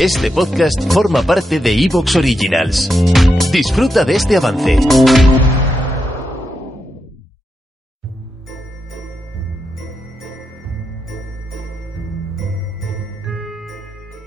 Este podcast forma parte de Evox Originals. Disfruta de este avance.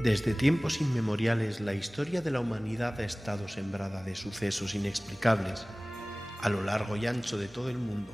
Desde tiempos inmemoriales la historia de la humanidad ha estado sembrada de sucesos inexplicables a lo largo y ancho de todo el mundo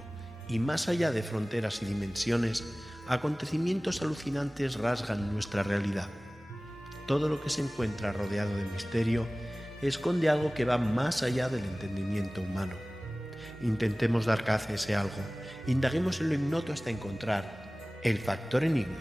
y más allá de fronteras y dimensiones, acontecimientos alucinantes rasgan nuestra realidad todo lo que se encuentra rodeado de misterio esconde algo que va más allá del entendimiento humano. Intentemos dar caza a ese algo, indaguemos en lo ignoto hasta encontrar el factor enigma.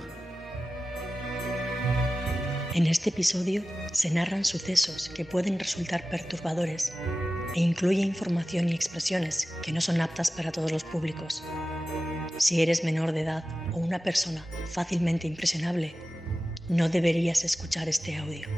En este episodio se narran sucesos que pueden resultar perturbadores e incluye información y expresiones que no son aptas para todos los públicos. Si eres menor de edad o una persona fácilmente impresionable, no deberías escuchar este audio.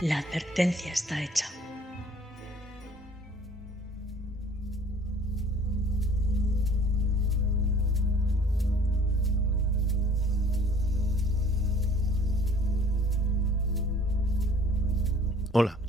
La advertencia está hecha. Hola,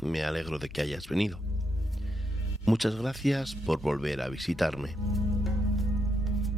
me alegro de que hayas venido. Muchas gracias por volver a visitarme.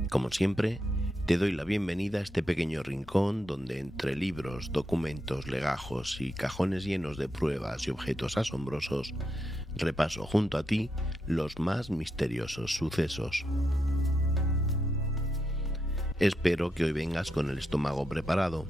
Como siempre, te doy la bienvenida a este pequeño rincón donde entre libros, documentos, legajos y cajones llenos de pruebas y objetos asombrosos, repaso junto a ti los más misteriosos sucesos. Espero que hoy vengas con el estómago preparado,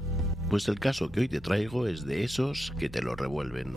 pues el caso que hoy te traigo es de esos que te lo revuelven.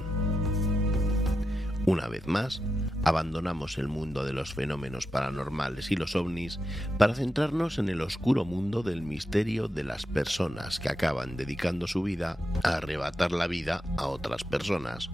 Una vez más, abandonamos el mundo de los fenómenos paranormales y los ovnis para centrarnos en el oscuro mundo del misterio de las personas que acaban dedicando su vida a arrebatar la vida a otras personas,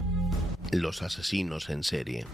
los asesinos en serie.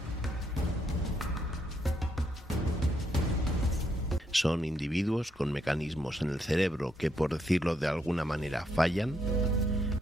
Son individuos con mecanismos en el cerebro que, por decirlo de alguna manera, fallan.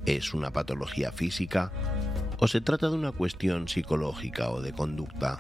Es una patología física o se trata de una cuestión psicológica o de conducta.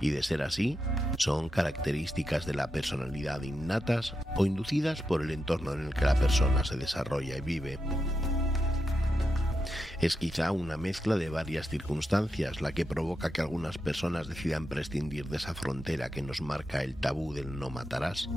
Y de ser así, son características de la personalidad innatas o inducidas por el entorno en el que la persona se desarrolla y vive. Es quizá una mezcla de varias circunstancias la que provoca que algunas personas decidan prescindir de esa frontera que nos marca el tabú del no matarás.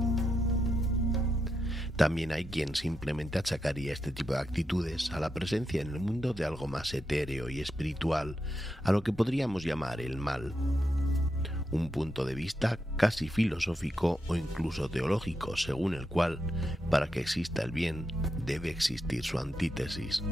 También hay quien simplemente achacaría este tipo de actitudes a la presencia en el mundo de algo más etéreo y espiritual, a lo que podríamos llamar el mal. Un punto de vista casi filosófico o incluso teológico, según el cual, para que exista el bien, debe existir su antítesis.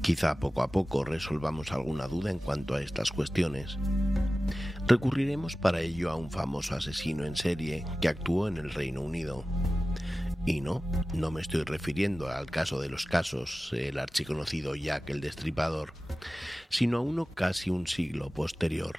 Quizá poco a poco resolvamos alguna duda en cuanto a estas cuestiones. Recurriremos para ello a un famoso asesino en serie que actuó en el Reino Unido. Y no, no me estoy refiriendo al caso de los casos, el archiconocido Jack el Destripador, sino a uno casi un siglo posterior.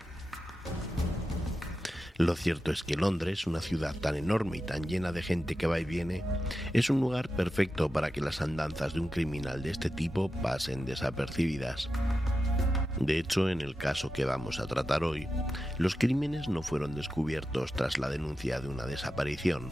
Lo cierto es que Londres, una ciudad tan enorme y tan llena de gente que va y viene, es un lugar perfecto para que las andanzas de un criminal de este tipo pasen desapercibidas. De hecho, en el caso que vamos a tratar hoy, los crímenes no fueron descubiertos tras la denuncia de una desaparición,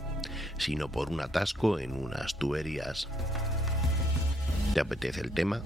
sino por un atasco en unas tuberías. ¿Te apetece el tema?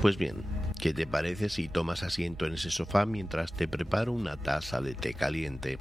Pues bien, ¿qué te parece si tomas asiento en ese sofá mientras te preparo una taza de té caliente?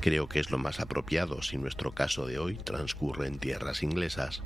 Creo que es lo más apropiado si nuestro caso de hoy transcurre en tierras inglesas.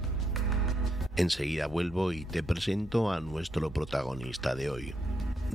Enseguida vuelvo y te presento a nuestro protagonista de hoy.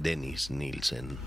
Dennis Nielsen.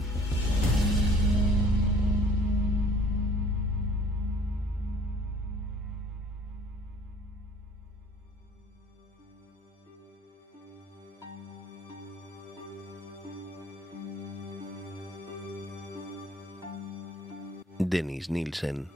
Dennis Nielsen.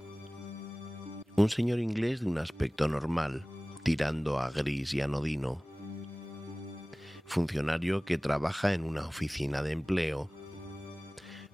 Un señor inglés de un aspecto normal, tirando a gris y anodino. Funcionario que trabaja en una oficina de empleo.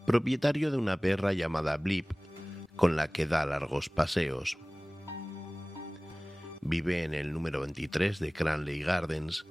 Propietario de una perra llamada Blip, con la que da largos paseos. Vive en el número 23 de Cranley Gardens,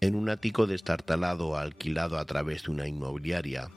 en un ático destartalado alquilado a través de una inmobiliaria,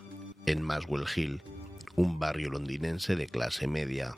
en Maswell Hill, un barrio londinense de clase media.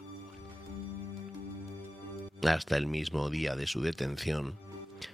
Hasta el mismo día de su detención,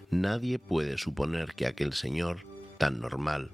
nadie puede suponer que aquel señor, tan normal,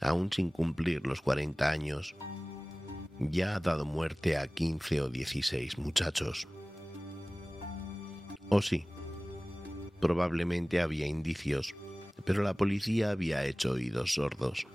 aún sin cumplir los 40 años, ya ha dado muerte a 15 o 16 muchachos. O sí, probablemente había indicios, pero la policía había hecho oídos sordos.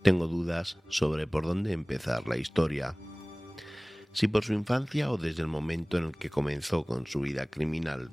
Tengo dudas sobre por dónde empezar la historia si por su infancia o desde el momento en el que comenzó con su vida criminal.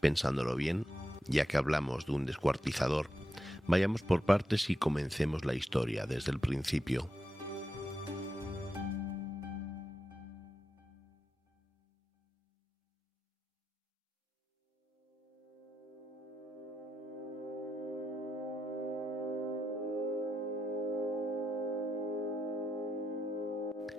Pensándolo bien, ya que hablamos de un descuartizador, vayamos por partes y comencemos la historia desde el principio.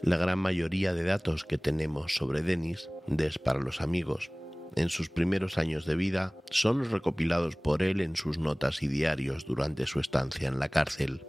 La gran mayoría de datos que tenemos sobre Denis, Des para los amigos, en sus primeros años de vida son los recopilados por él en sus notas y diarios durante su estancia en la cárcel,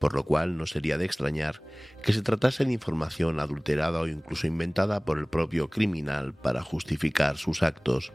por lo cual no sería de extrañar que se tratase de información adulterada o incluso inventada por el propio criminal para justificar sus actos.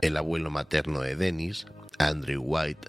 El abuelo materno de Dennis, Andrew White,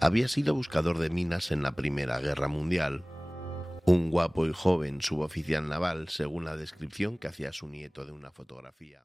había sido buscador de minas en la Primera Guerra Mundial un guapo y joven suboficial naval, según la descripción que hacía su nieto de una fotografía.